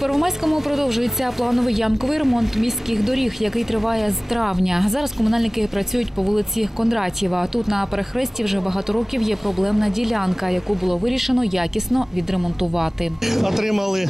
Первомайському продовжується плановий ямковий ремонт міських доріг, який триває з травня. Зараз комунальники працюють по вулиці Кондратєва. Тут на перехресті вже багато років є проблемна ділянка, яку було вирішено якісно відремонтувати. Отримали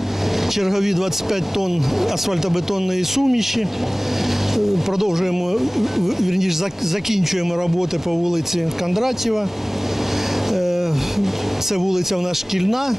чергові 25 тонн асфальтобетонної суміші. Продовжуємо, в- закінчуємо роботи по вулиці Кондратєва. Е, Це вулиця в нас шкільна.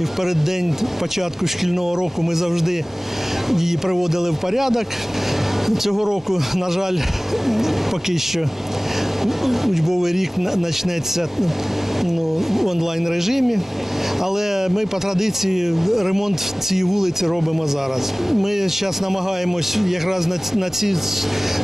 І в переддень початку шкільного року ми завжди її приводили в порядок. Цього року, на жаль, поки що учбовий рік почнеться ну, в онлайн режимі. Але ми по традиції ремонт цієї вулиці робимо зараз. Ми зараз намагаємось якраз на, на, ці,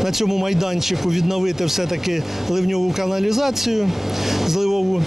на цьому майданчику відновити все-таки ливньову каналізацію зливову.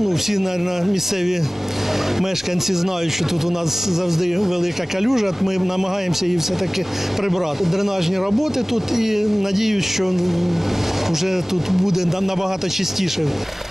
Ну, всі, мабуть, місцеві мешканці знають, що тут у нас завжди велика калюжа. Ми намагаємося її все-таки прибрати. Дренажні роботи тут і надіюсь, що вже тут буде набагато чистіше.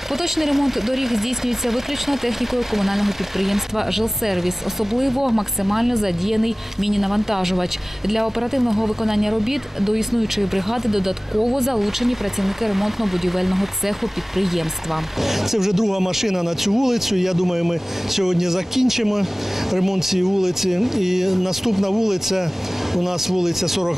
Поточний ремонт доріг здійснюється виключно технікою комунального підприємства «Жилсервіс». Особливо максимально задіяний міні-навантажувач. Для оперативного виконання робіт до існуючої бригади додатково залучені працівники ремонтно-будівельного цеху підприємства. Це вже друга машина на цю вулицю. Я думаю, ми сьогодні закінчимо ремонт цієї вулиці. І наступна вулиця у нас вулиця 40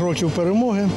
років перемоги.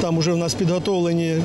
Там вже в нас підготовлені е,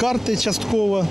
карти частково.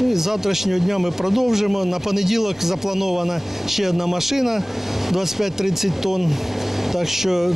Ну, і з завтрашнього дня ми продовжимо. На понеділок запланована ще одна машина 25-30 тонн. Так що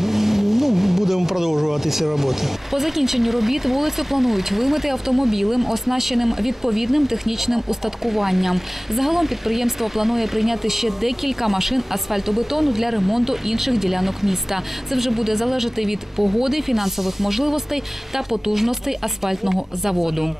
ну, будемо продовжувати ці роботи. По закінченню робіт вулицю планують вимити автомобілем, оснащеним відповідним технічним устаткуванням. Загалом підприємство планує прийняти ще декілька машин асфальтобетону для ремонту інших ділянок міста. Це вже буде залежати від погоди, фінансових можливостей та потужностей асфальтного заводу.